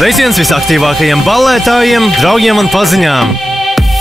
Sveiciens visaktīvākajiem ballētājiem, draugiem un paziņām!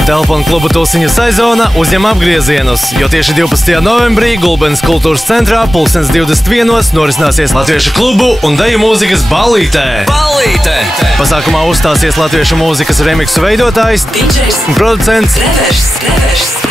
Telpa un kluba tulsiņa sezona uzņem apgriezienus, jo tieši 12. novembrī Gulbens kultūras centrā pulkstens 21. norisināsies Latviešu klubu un deju mūzikas ballītē. Ballīte! Pasākumā uzstāsies latviešu mūzikas remixu veidotājs DJs un producents, Revers, Revers.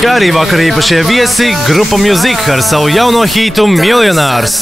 Kā arī vakar īpašie viesi grupa Music ar savu jauno hītu Miljonārs.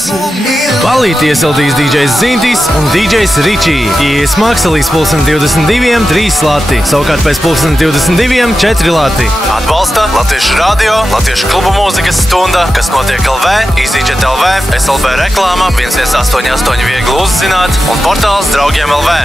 Ballīti iesildīs DJs Zintis un DJs Ričī. Ies maksa līdz pulksten 22. 3 lati, savukārt pēc pulksten 22. 4 lati. Atbalsta Latviešu radio, Latviešu klubu mūzikas stunda, kas notiek LV, Izīčet LV, SLB reklāmā 1188 viegli uzzināt un portāls draugiem LV.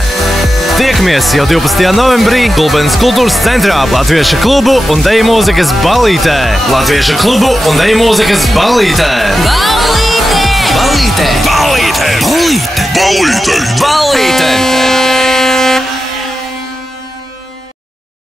Tiekamies jau 12. novembrī Gulbens kultūras centrā Latviešu klubu un deju mūzikas balītē. Latviešu klubu un deju mūzikas balītē. Ballīte!